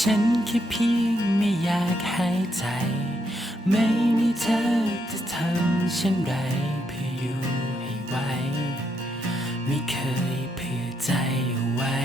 ฉันแค่เพียงไม่อยากหายใจ ไม่มีเธอจะทำเช่นไรเพื่ออยู่ให้ไหวไม่เคยเผื่อใจเอาไว้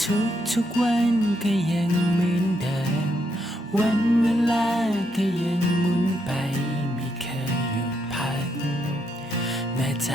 ทุกทุกวันก็ยังเหมือนเดิม วันเวลาก็ยังหมุนไปไม่เคยหยุดพักแม้ใจ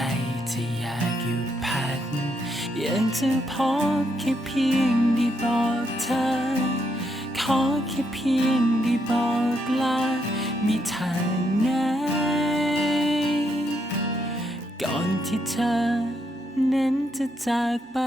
จะอยากหยุดพัก อยากจะพบแค่เพียงได้บอกเธอ ขอแค่เพียงได้บอกลามีทางไหน ก่อนที่เธอ นั้นจะจากไป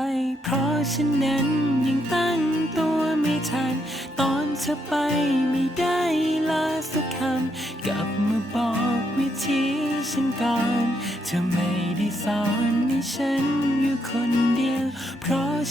เพราะฉันนั้นยังตั้งตัวไม่ทัน ตอนเธอไปไม่ได้ลาสักคำกลับมาบอกวิธีฉันก่อนเธอไม่ได้สอนให้ฉันอยู่คนเดียว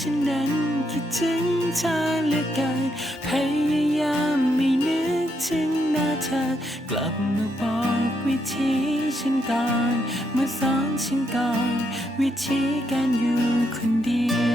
ฉันนั้นคิดถึงเธอเหลือเกินพยายามไม่นึกถึงหน้าเธอกลับมาบอกวิธีฉันก่อนมาสอนฉันก่อนวิธีการอยู่คนเดียว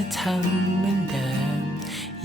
จะทำเหมือนเดิม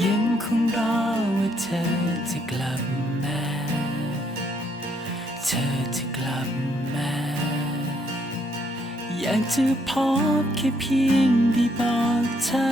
ยังคงรอว่าเธอจะกลับมา เธอจะกลับมา อยากจะพบแค่เพียงได้บอกเธอ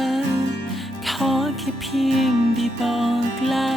ขอแค่เพียงได้บอกลา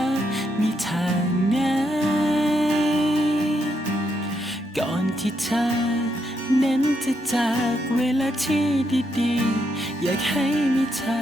มีทางไหนก่อนที่เธอ เน้นจะจากเวลาที่ดีๆ อยากให้มีเธอ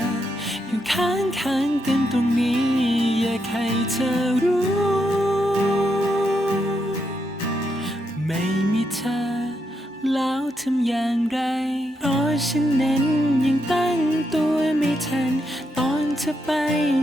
อยู่ข้างข้างๆกันตรงนี้ อยากให้เธอรู้ ไม่มีเธอ แล้วทำอย่างไร เพราะฉันนั้นยังตั้งตัวไม่ทัน ตอนเธอไป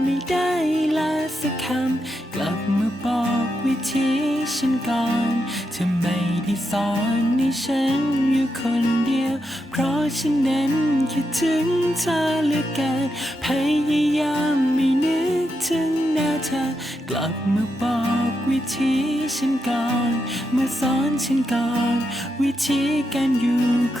ไม่ได้ลาสักคำ กลับมาบอกวิธีฉันก่อนเธอไม่ได้สอน ฉันอยู่คนเดียว เพราะฉันนั้นคิดถึงเธอเหลือเกินพยายามไม่นึกถึงหน้าเธอ กลับมาบอกวิธีฉันก่อน มาสอนฉันก่อน วิธีการอยู่ค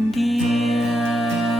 นเดียว